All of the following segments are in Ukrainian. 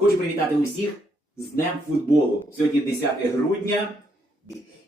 Хочу привітати усіх з Днем футболу. Сьогодні 10 грудня.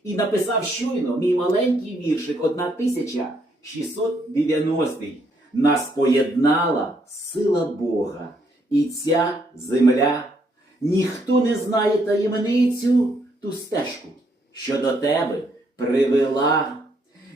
І написав щойно мій маленький віршик 1690. Нас поєднала сила Бога і ця земля. Ніхто не знає таємницю ту стежку, що до тебе привела.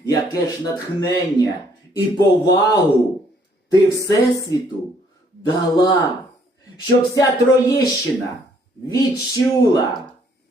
Яке ж натхнення і повагу ти Всесвіту дала, щоб вся Троєщина відчула,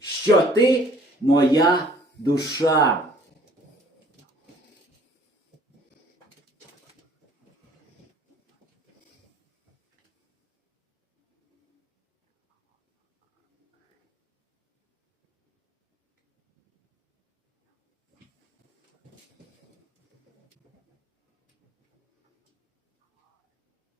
що ти моя душа.